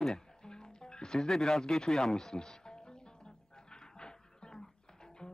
öyle. Siz de biraz geç uyanmışsınız.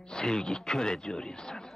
Sevgi kör ediyor insanı.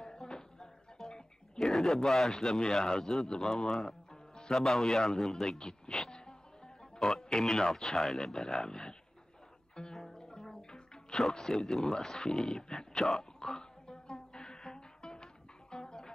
Yine de bağışlamaya hazırdım ama... ...sabah uyandığımda gitmişti. O Emin Alçağ'yla beraber. Çok sevdim Vasfiye'yi ben, çok.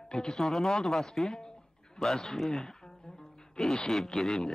Peki sonra ne oldu Vasfiye? Vasfiye, bir iş yiyip geleyim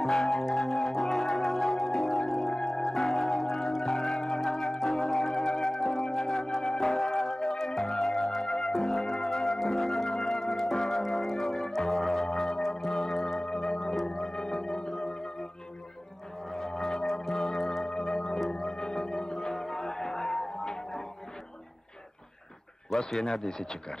Vasfiye neredeyse çıkar.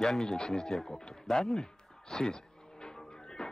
Gelmeyeceksiniz diye korktum. Ben mi? Siz.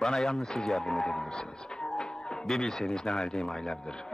Bana yalnız siz yardım edebilirsiniz. Bir bilseniz ne haldeyim aylardır.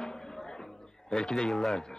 Belki de yıllardır.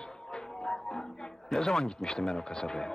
Ne zaman gitmiştim ben o kasabaya?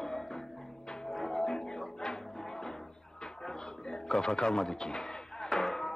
Kafa kalmadı ki.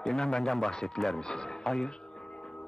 Bilmem benden bahsettiler mi size? Hayır.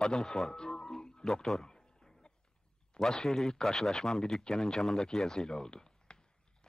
Adım Fuat. Doktorum. Vasfiye ile ilk karşılaşmam bir dükkanın camındaki yazıyla oldu.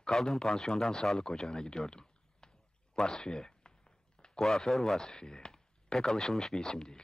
Kaldığım pansiyondan sağlık ocağına gidiyordum. Vasfiye. Kuaför Vasfiye. Pek alışılmış bir isim değil.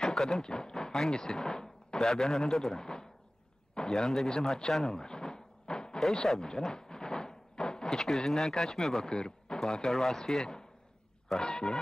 Şu kadın kim? Hangisi? Berberin önünde duran. Yanında bizim Hatice Hanım var. Ev sahibim canım. Hiç gözünden kaçmıyor bakıyorum. Kuaför Vasfiye. Vasfiye.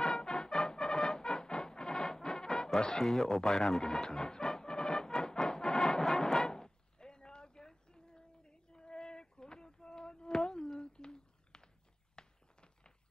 Vasfiye'yi o bayram günü tanıdım.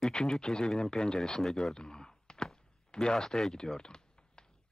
Üçüncü kez evinin penceresinde gördüm onu. Bir hastaya gidiyordum.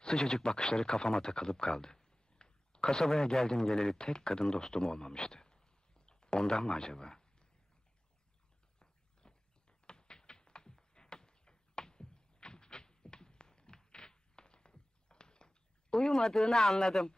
Sıcacık bakışları kafama takılıp kaldı. Kasabaya geldim geleli tek kadın dostum olmamıştı. Ondan mı acaba? Uyumadığını anladım.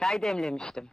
Çay demlemiştim.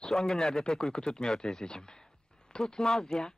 Son günlerde pek uyku tutmuyor teyzeciğim. Tutmaz ya.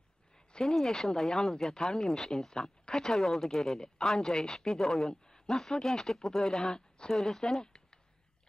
Senin yaşında yalnız yatar mıymış insan? Kaç ay oldu geleli? Anca iş, bir de oyun. Nasıl gençlik bu böyle ha? Söylesene.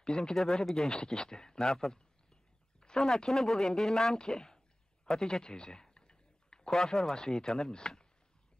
Bizimki de böyle bir gençlik işte. Ne yapalım? Sana kimi bulayım bilmem ki. Hatice teyze. Kuaför Vasfiye'yi tanır mısın?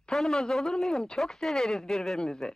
Tanımaz olur muyum? Çok severiz birbirimizi.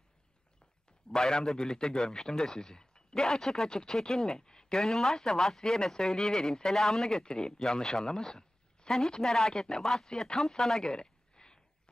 Bayramda birlikte görmüştüm de sizi. De açık açık çekinme. Gönlün varsa Vasfiye'me söyleyivereyim, selamını götüreyim. Yanlış anlamasın. Sen hiç merak etme, Vasfiye tam sana göre.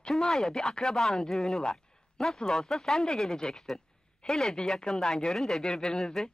Cuma'ya bir akrabanın düğünü var. Nasıl olsa sen de geleceksin. Hele bir yakından görün de birbirinizi.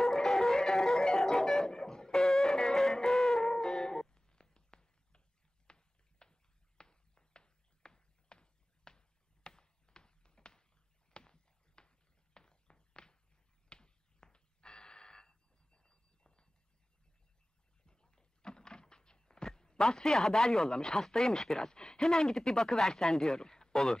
Vasfiye haber yollamış, hastaymış biraz. Hemen gidip bir bakıversen diyorum. Olur.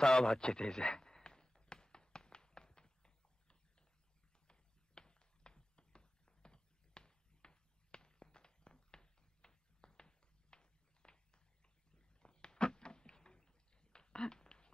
Sağ ol Hatice teyze.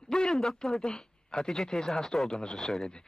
Buyurun doktor bey. Hatice teyze hasta olduğunuzu söyledi.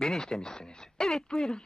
Beni istemişsiniz. Evet buyurun.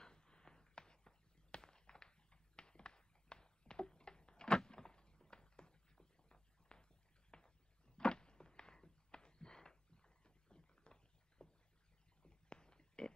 E,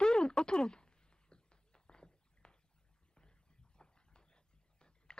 Buyurun oturun.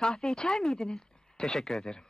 Kahve içer miydiniz? Teşekkür ederim.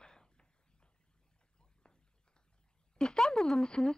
İstanbullu musunuz?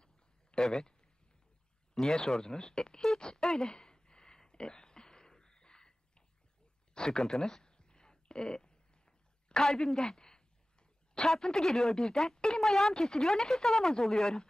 Evet. Niye sordunuz? E, Hiç öyle. Sıkıntınız? E, kalbimden. Çarpıntı geliyor birden. Elim ayağım kesiliyor, nefes alamaz oluyorum.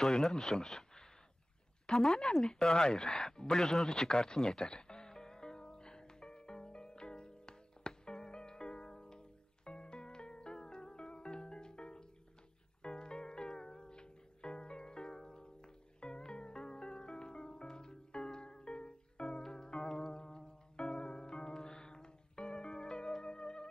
Soyunur musunuz? Tamamen mi? E, Hayır. Bluzunuzu çıkartın yeter.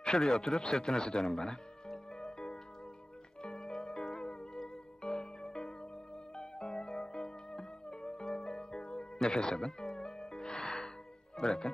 Şuraya oturup sırtınızı dönün bana. Nefes alın. Bırakın.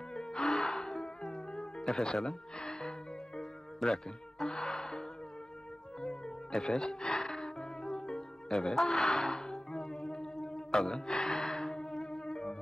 Nefes alın. Bırakın. Nefes. Evet. Alın.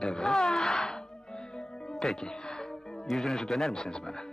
Evet. Peki. Yüzünüzü döner misiniz bana?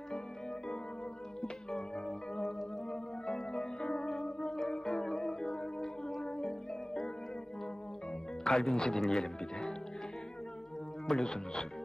Kalbinizi dinleyelim bir de. Bluzunuzu.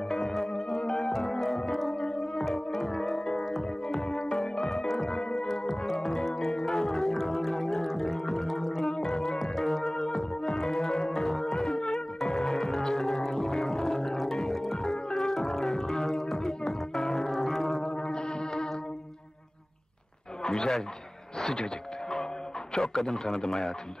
Kadın tanıdım hayatımda.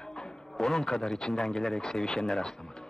Onun kadar içinden gelerek sevişenler rastlamadım.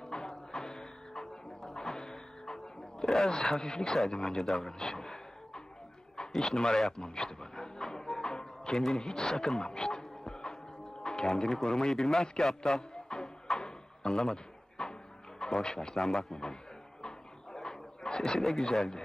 Biraz hafiflik saydım önce davranışını. Hiç numara yapmamıştı bana. Kendini hiç sakınmamıştı. Kendini korumayı bilmez ki aptal. Anlamadım. Boş ver, sen bakma bana. Sesi de güzeldi.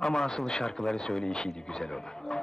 Ama asıl şarkıları söyleyişiydi güzel olan.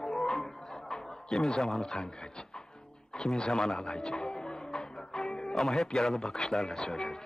Kimi zaman utangaç, kimi zaman alaycı. Ama hep yaralı bakışlarla söylerdi.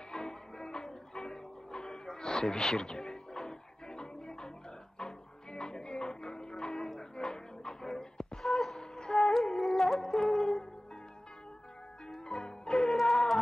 Sevişir gibi.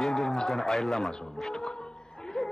Birbirimizden ayrılamaz olmuştuk.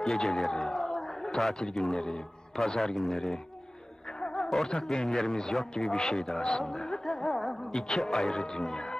Geceleri, tatil günleri, pazar günleri... ...ortak beyinlerimiz yok gibi bir şeydi aslında. İki ayrı dünya.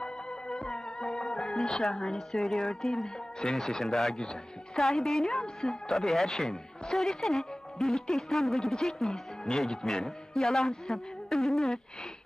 Ne şahane söylüyor değil mi? Senin sesin daha güzel. Sahi beğeniyor musun? Tabii her şeyini. Söylesene, birlikte İstanbul'a gidecek miyiz? Niye gitmeyelim? Yalansın, ölümü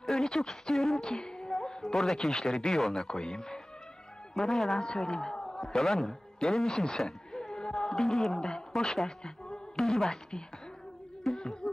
öyle çok istiyorum ki. Buradaki işleri bir yoluna koyayım. Bana yalan söyleme. Yalan mı? Deli misin sen? Deliyim ben, boş ver sen. Deli Vasfiye.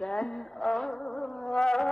Ben aldandım.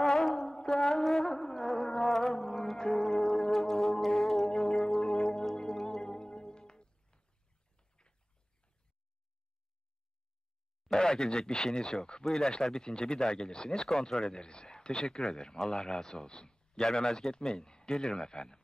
Merak edecek bir şeyiniz yok. Bu ilaçlar bitince bir daha gelirsiniz, kontrol ederiz. Teşekkür ederim. Allah razı olsun. Gelmemezlik etmeyin. Gelirim efendim.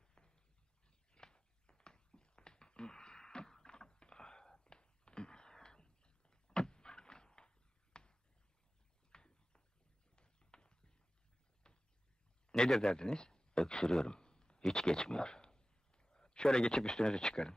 Nedir derdiniz? Öksürüyorum. Hiç geçmiyor. Şöyle geçip üstünüzü çıkarın.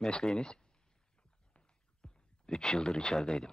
Mesleğiniz? Üç yıldır içerideydim.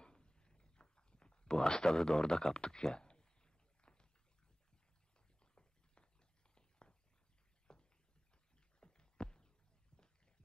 Bu hastalığı da orada kaptık ya.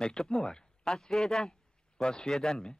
Mektup mu var? Vasfiye'den. Vasfiye'den mi?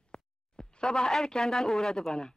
Sabah erkenden uğradı bana.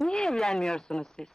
Niye evlenmiyorsunuz siz?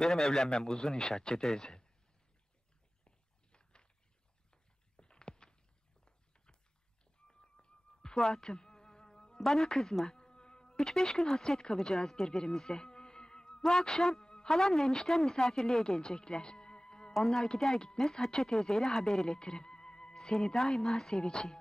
Benim evlenmem uzun iş Hatice teyze. Fuat'ım, bana kızma. Üç beş gün hasret kalacağız birbirimize. Bu akşam halam ve eniştem misafirliğe gelecekler. Onlar gider gitmez Hatice teyzeyle haber iletirim. Seni daima seveceğim.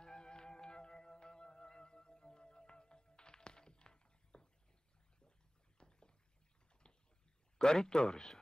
Garip doğrusu.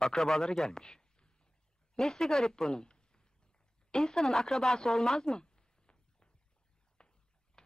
Akrabaları gelmiş. Nesi garip bunun? İnsanın akrabası olmaz mı?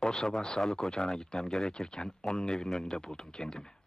O sabah sağlık ocağına gitmem gerekirken onun evinin önünde buldum kendimi.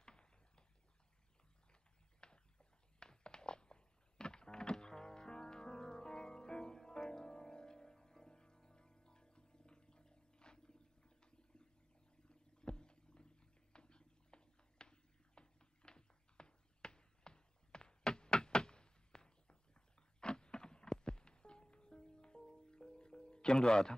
Kimdi o adam?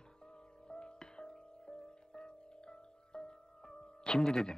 Kimdi dedim.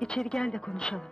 İçeri gel de konuşalım.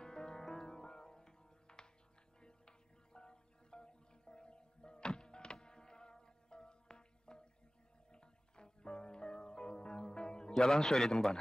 Yalan söyledin bana.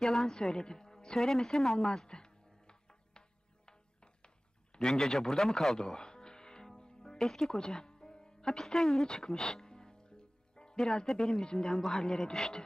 Yalan söyledim. Söylemesem olmazdı. Dün gece burada mı kaldı o? Eski koca. Hapisten yeni çıkmış. Biraz da benim yüzümden bu hallere düştü.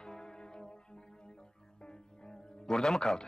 Burada mı kaldı?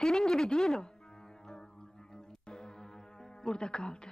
Senin gibi değil o. Burada kaldı.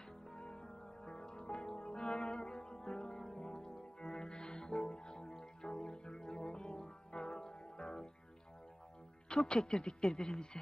Çok çektirdik birbirimize.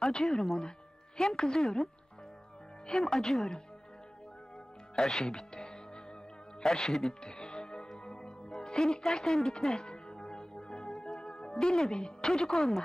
Acıyorum ona. Hem kızıyorum, hem acıyorum. Her şey bitti. Her şey bitti. Sen istersen bitmez. Dinle beni, çocuk olma.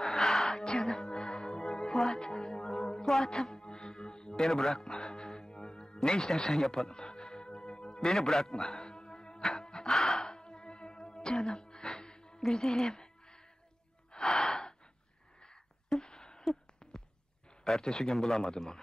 Ah, Canım, Fuat, Fuat'ım. Beni bırakma. Ne istersen yapalım. Beni bırakma. Ah, Canım, güzelim. Ertesi gün bulamadım onu.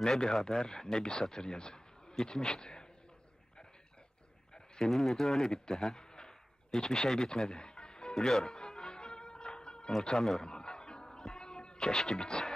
Ne bir haber, ne bir satır yazı. Gitmişti. Seninle de öyle bitti ha? Hiçbir şey bitmedi. Biliyorum. Unutamıyorum onu. Keşke bitse.